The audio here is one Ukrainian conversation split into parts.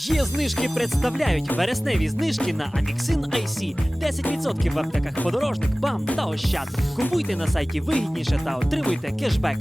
Є знижки представляють вересневі знижки на Amixin IC. 10% в аптеках подорожник, БАМ та Ощад. Купуйте на сайті вигідніше та отримуйте кешбек.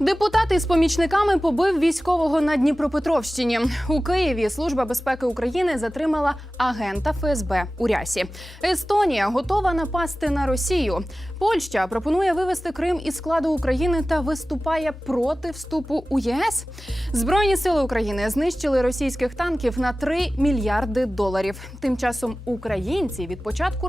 Депутат із помічниками побив військового на Дніпропетровщині. У Києві Служба безпеки України затримала агента ФСБ у рясі. Естонія готова напасти на Росію. Польща пропонує вивести Крим із складу України та виступає проти вступу у ЄС. Збройні сили України знищили російських танків на 3 мільярди доларів. Тим часом українці від початку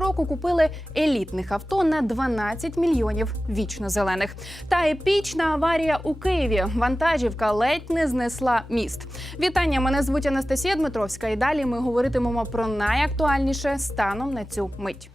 року купили елітних авто на 12 мільйонів вічно зелених. Та епічна аварія у Києві. Вантажівка ледь не знесла міст. Вітання! Мене звуть Анастасія Дмитровська. І далі ми говоритимемо про найактуальніше станом на цю мить.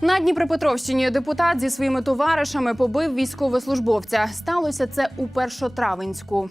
На Дніпропетровщині депутат зі своїми товаришами побив військовослужбовця. Сталося це у Першотравенську.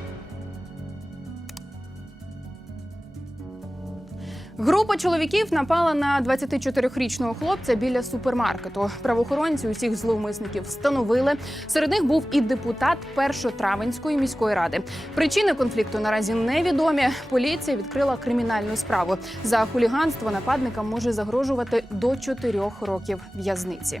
Група чоловіків напала на 24-річного хлопця біля супермаркету. Правоохоронці усіх зловмисників встановили. Серед них був і депутат Першотравенської міської ради. Причини конфлікту наразі невідомі. Поліція відкрила кримінальну справу. За хуліганство нападникам може загрожувати до 4 років в'язниці.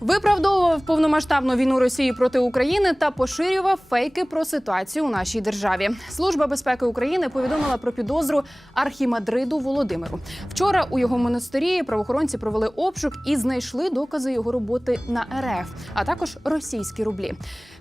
Виправдовував повномасштабну війну Росії проти України та поширював фейки про ситуацію у нашій державі. Служба безпеки України повідомила про підозру архімадриду Володимиру. Вчора у його монастирі правоохоронці провели обшук і знайшли докази його роботи на РФ, а також російські рублі.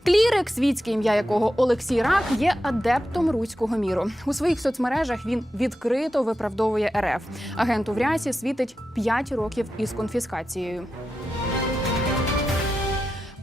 Клірик, світське ім'я якого Олексій Рак, є адептом руського міру. У своїх соцмережах він відкрито виправдовує РФ. Агенту в рясі світить 5 років із конфіскацією.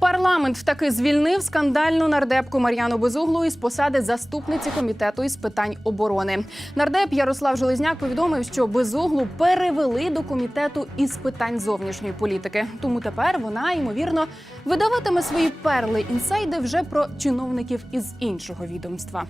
Парламент таки звільнив скандальну нардепку Мар'яну Безуглу із посади заступниці комітету із питань оборони. Нардеп Ярослав Железняк повідомив, що Безуглу перевели до комітету із питань зовнішньої політики. Тому тепер вона ймовірно видаватиме свої перли інсайди вже про чиновників із іншого відомства.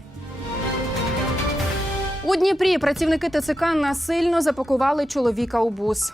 У Дніпрі працівники ТЦК насильно запакували чоловіка у бус.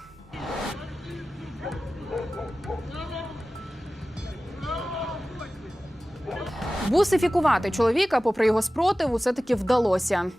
Бусифікувати чоловіка, попри його спротив, усе таки вдалося.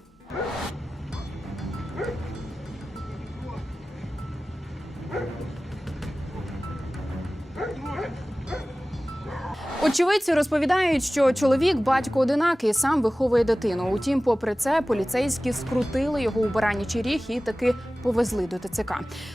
Очевидці розповідають, що чоловік батько одинакий сам виховує дитину. Утім, попри це, поліцейські скрутили його у баранічий ріг і таки повезли до ТЦК.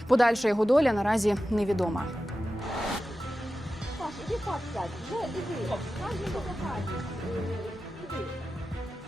Подальша його доля наразі невідома. Так сядь, вже іди. Там не покохані. Іди.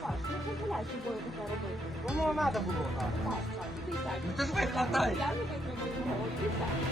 Саш, не дозволяй собою таке робити. Кому треба було? Так, так, іди сядь. Ну ти ж викладай. Я не витримаю його, іди сядь.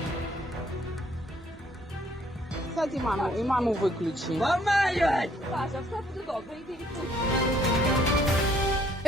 Сядь і маму, і маму виключи. Ламають! Саша, все буде добре, іди відпустимо.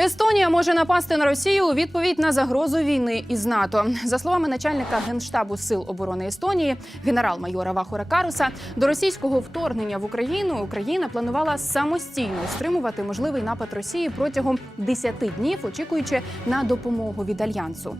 Естонія може напасти на Росію у відповідь на загрозу війни із НАТО. За словами начальника генштабу сил оборони Естонії, генерал-майора Вахура Каруса, до російського вторгнення в Україну Україна планувала самостійно стримувати можливий напад Росії протягом 10 днів, очікуючи на допомогу від альянсу.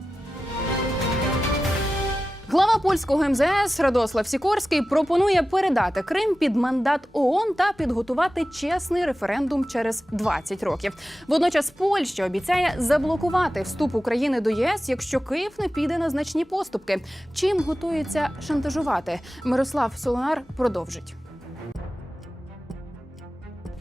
Глава польського МЗС Радослав Сікорський пропонує передати Крим під мандат ООН та підготувати чесний референдум через 20 років. Водночас Польща обіцяє заблокувати вступ України до ЄС, якщо Київ не піде на значні поступки. Чим готується шантажувати? Мирослав Солонар продовжить.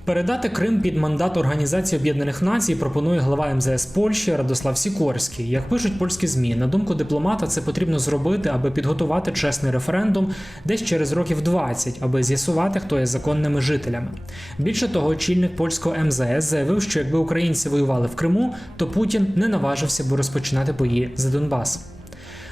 Передати Крим під мандат Організації Об'єднаних Націй пропонує глава МЗС Польщі Радослав Сікорський. Як пишуть польські змі, на думку дипломата, це потрібно зробити, аби підготувати чесний референдум десь через років 20, аби з'ясувати, хто є законними жителями. Більше того, очільник польського МЗС заявив, що якби українці воювали в Криму, то Путін не наважився би розпочинати бої за Донбас.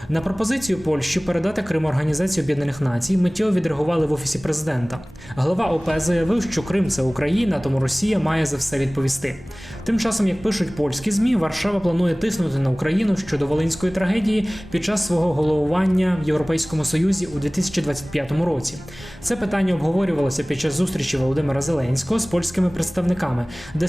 На пропозицію Польщі передати Крим Організації Об'єднаних Націй миттєво відреагували в офісі президента. Глава ОП заявив, що Крим це Україна, тому Росія має за все відповісти. Тим часом, як пишуть польські змі, Варшава планує тиснути на Україну щодо волинської трагедії під час свого головування в Європейському Союзі у 2025 році. Це питання обговорювалося під час зустрічі Володимира Зеленського з польськими представниками, де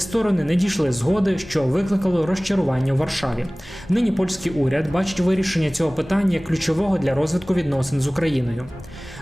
сторони не дійшли згоди, що викликало розчарування у Варшаві. Нині польський уряд бачить вирішення цього питання ключового для розвитку відносин з Україною.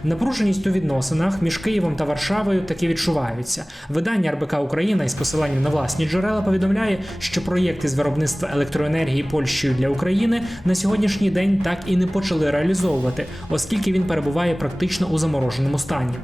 Напруженість у відносинах між Києвом та Варшавою таки відчуваються. Видання РБК Україна із посиланням на власні джерела повідомляє, що проєкти з виробництва електроенергії Польщею для України на сьогоднішній день так і не почали реалізовувати, оскільки він перебуває практично у замороженому стані.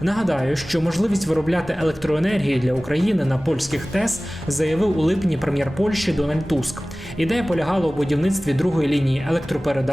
Нагадаю, що можливість виробляти електроенергію для України на польських ТЕС заявив у липні прем'єр Польщі Дональд Туск. Ідея полягала у будівництві другої лінії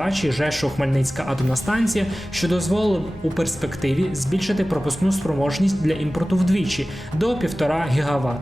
електропередачі Жешов-Хмельницька атомна станція, що дозволило б у перспективі збільшити пропускну спроможність для імпорту вдвічі до 1,5 гігават.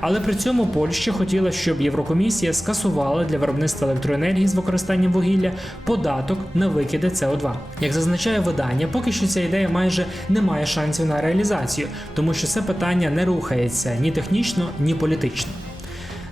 Але при цьому Польща хотіла, щоб Єврокомісія скасувала для виробництва електроенергії з використанням вугілля податок на викиди СО2. Як зазначає видання, поки що ця ідея майже не має шансів на реалізацію, тому що це питання не рухається ні технічно, ні політично.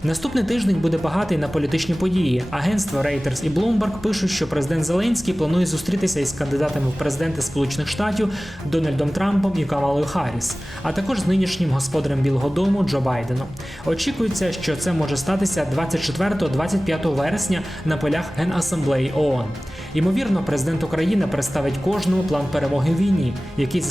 Наступний тиждень буде багатий на політичні події. Агентства Reuters і Bloomberg пишуть, що президент Зеленський планує зустрітися із кандидатами в президенти Сполучених Штатів Дональдом Трампом і Камалою Харріс, а також з нинішнім господарем Білого Дому Джо Байденом. Очікується, що це може статися 24-25 вересня на полях Генасамблеї ООН. Ймовірно, президент України представить кожному план перемоги в війні, який, за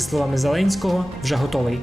словами Зеленського, вже готовий.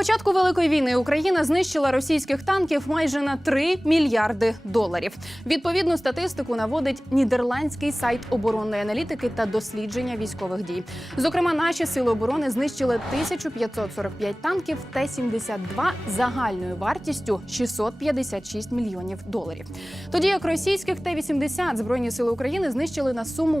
Початку великої війни Україна знищила російських танків майже на 3 мільярди доларів. Відповідну статистику наводить нідерландський сайт оборонної аналітики та дослідження військових дій. Зокрема, наші сили оборони знищили 1545 танків Т-72 загальною вартістю 656 мільйонів доларів. Тоді як російських Т-80 збройні сили України знищили на суму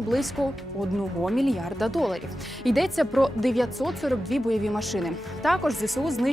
близько 1 мільярда доларів. Йдеться про 942 бойові машини. Також ЗСУ знищили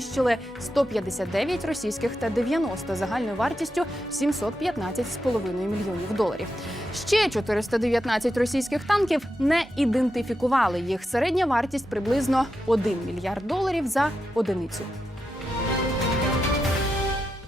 159 російських та 90 загальною вартістю 715,5 мільйонів доларів. Ще 419 російських танків не ідентифікували. Їх середня вартість приблизно 1 мільярд доларів за одиницю.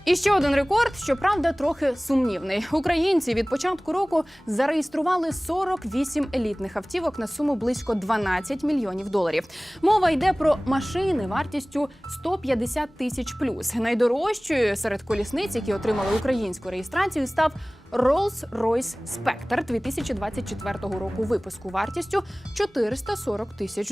І ще один рекорд, щоправда, трохи сумнівний. Українці від початку року зареєстрували 48 елітних автівок на суму близько 12 мільйонів доларів. Мова йде про машини вартістю 150 тисяч плюс. Найдорожчою серед колісниць, які отримали українську реєстрацію, став Rolls-Royce Spectre 2024 року випуску вартістю 440 тисяч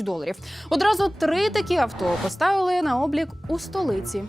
доларів. Одразу три такі авто поставили на облік у столиці.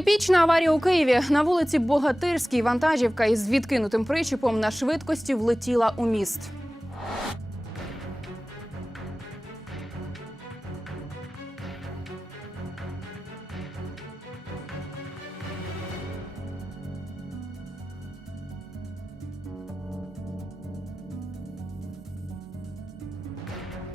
Епічна аварія у Києві на вулиці Богатирській вантажівка із відкинутим причіпом на швидкості влетіла у міст.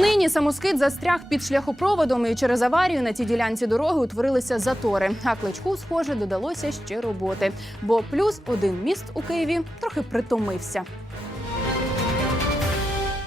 Нині самоскид застряг під шляхопроводом і через аварію на цій ділянці дороги утворилися затори. А кличку, схоже, додалося ще роботи. Бо плюс один міст у Києві трохи притомився.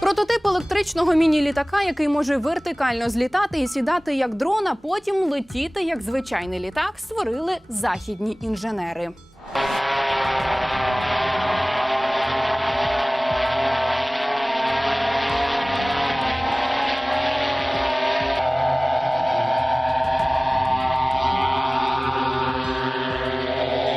Прототип електричного міні-літака, який може вертикально злітати і сідати як дрон, а потім летіти як звичайний літак, створили західні інженери.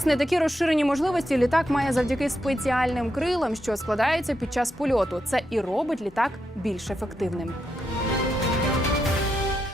Власне, такі розширені можливості літак має завдяки спеціальним крилам, що складаються під час польоту. Це і робить літак більш ефективним.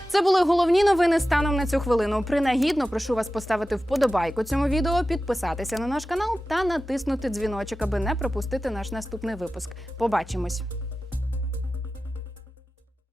Це були головні новини станом на цю хвилину. Принагідно прошу вас поставити вподобайку цьому відео, підписатися на наш канал та натиснути дзвіночок, аби не пропустити наш наступний випуск. Побачимось.